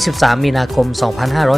23 มีนาคม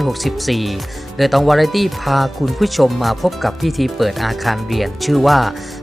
2564 โดยตองวาไรตี้พาคุณผู้ชมมาพบกับพิธีเปิดอาคารเรียน ชื่อว่า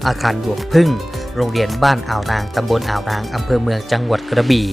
อาคารหลวงพึ่ง โรงเรียนบ้านอ่าวนาง ตำบลอ่าวนาง อำเภอเมืองจังหวัดกระบี่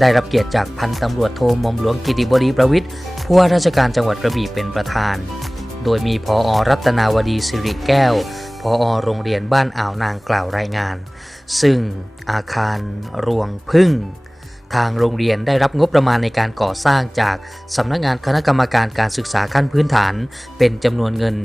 ได้รับเกียรติจากพันตำรวจโทมมหลวงกิติบดีประวิทย์ผู้ว่าราชการจังหวัดกระบี่เป็นประธาน โดยมีพออรัตนาวดีสิริแก้วพออโรงเรียนบ้านอ่าวนางกล่าวรายงาน ซึ่งอาคารรวงพึ่ง ทางโรงเรียนได้รับงบประมาณในการก่อสร้างจากสำนักงานคณะกรรมการการศึกษาขั้นพื้นฐาน เป็นจำนวนเงิน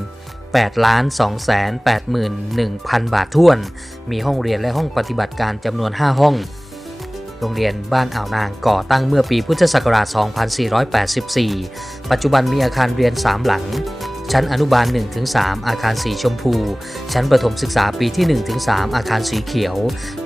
8 2 8 1 0 0 0 บาทท้วน มีห้องเรียนและห้องปฏิบัติการจำนวน 5 ห้อง โรงเรียนบ้านอ่าวนางก่อตั้งเมื่อปีพุทธศักราช 2484 ปัจจุบันมีอาคารเรียน 3 หลัง ชั้นอนุบาล 1-3 อาคาร สีชมพู ชั้นประถมศึกษาปีที่ 1-3 อาคารสีเขียว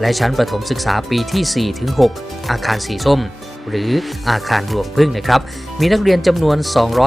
และชั้นประถมศึกษาปีที่ 4-6 อาคารสีส้ม หรืออาคารรวงพึ่งนะครับ มีนักเรียนจำนวน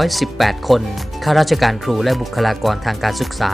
218 คน ข้าราชการครูและบุคลากรทางการศึกษา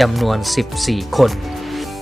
จำนวน 14 คน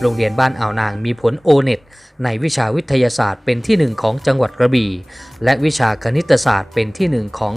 โรงเรียนบ้านอ่าวนางมีผลโอเน็ตในวิชาวิทยาศาสตร์เป็นที่หนึ่งของจังหวัดกระบี่ และวิชาคณิตศาสตร์เป็นที่หนึ่งของ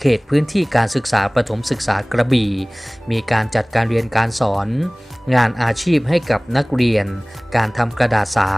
เขตพื้นที่การศึกษาประถมศึกษากระบี่ มีการจัดการเรียนการสอน งานอาชีพให้กับนักเรียน การทำกระดาษสา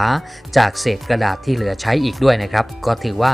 จากเศษกระดาษที่เหลือใช้อีกด้วยนะครับ ก็ถือว่า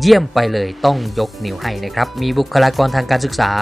เยี่ยมไปเลยต้องยกนิ้วให้นะครับ มีบุคลากรทางการศึกษา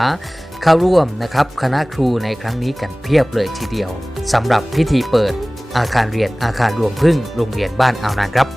เข้าร่วมนะครับคณะครูในครั้งนี้กันเพียบเลยทีเดียวสำหรับพิธีเปิด อาคารเรียนอาคารรวงพึ่งโรงเรียนบ้านอาวนางครับ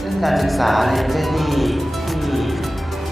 เรื่องการศึกษาเนี่ยเป็นเรื่องที่ที่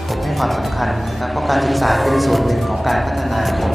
ผมให้ความสำคัญนะครับเพราะการศึกษาเป็นส่วนหนึ่งของการพัฒนาคน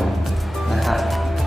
นะครับ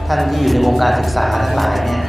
ท่านที่อยู่ในวงการศึกษาทั้งหลายเนี่ย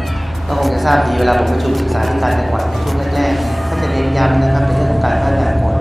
ก็คงจะทราบดีเวลาผมประชุมศึกษาธิการจังหวัดในช่วงแรกๆเนี่ยก็จะเน้นย้ำนะครับในเรื่องของการพัฒนาคน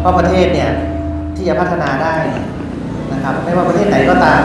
เพราะประเทศเนี่ยที่จะพัฒนาได้นะครับไม่ว่าประเทศไหนก็ตาม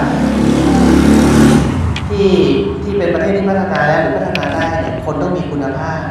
ที่ เป็นประเทศที่พัฒนาแล้วหรือพัฒนาได้เนี่ยคนต้องมีคุณภาพ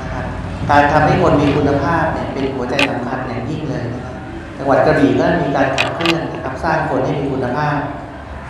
นะครับการทำให้คนมีคุณภาพเนี่ยเป็นหัวใจสำคัญอย่างยิ่งเลยนะครับจังหวัดกระบี่ก็มีการขับเคลื่อนนะครับสร้างคนให้มีคุณภาพ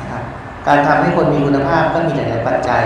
นะครับการทำให้คนมีคุณภาพก็มีหลาย ๆ ปัจจัย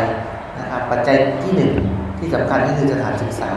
นะครับ ปัจจัยที่หนึ่งที่สำคัญก็คือสถานศึกษา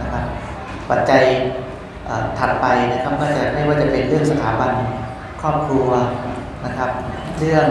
นะครับ ปัจจัยถัดไปนะครับก็จะไม่ว่าจะเป็นเรื่องสถาบันครอบครัวนะครับ เรื่อง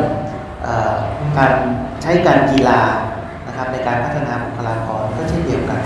การใช้การกีฬานะครับในการพัฒนาบุคลากรก็เช่นเดียวกัน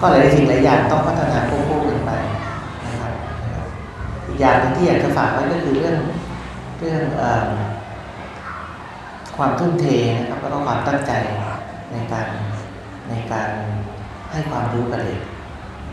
ก็หลายสิ่งหลายอย่างต้องพัฒนาควบคู่กันไปนะครับอีกอย่างหนึงที่อยากจะฝากไว้ก็คือเรื่องเรื่องอความทุ่มเทนะครับแล้วก็ความตั้งใจในการในการให้ความรู้กับเด็ก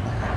นะครับ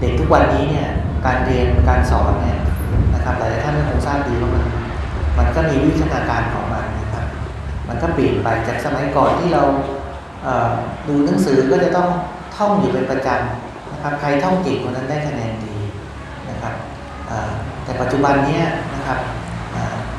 เด็กทุกวันนี้เนี่ยการเรียนการสอนเนี่ยนะครับหลายท่านก็คงทราบดีว่ามัน มันก็มีวิวัฒนาการของมันนะครับ มันก็เปลี่ยนไปจากสมัยก่อนที่เราเดูหนังสือก็จะต้องท่องอยู่เป็นประจำนะครับ ใครท่องเก่งคนนั้นได้คะแนนดีนะครับแต่ปัจจุบันนี้นะครับ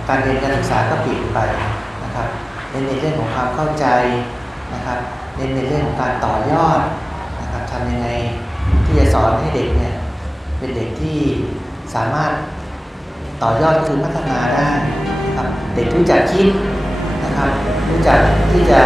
การเรียนการศึกษาก็เปลี่ยนไปนะครับเน้นในเรื่องของความเข้าใจนะครับเน้นในเรื่องของการต่อยอดนะครับทำยังไงที่จะสอนให้เด็กเนี่ยเป็นเด็กที่สามารถ ต่อยอดคือพัฒนาได้ครับเด็กรู้จักคิดนะครับรู้จักที่จะ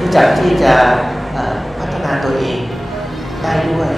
รู้จักที่จะพัฒนาตัวเองได้ด้วย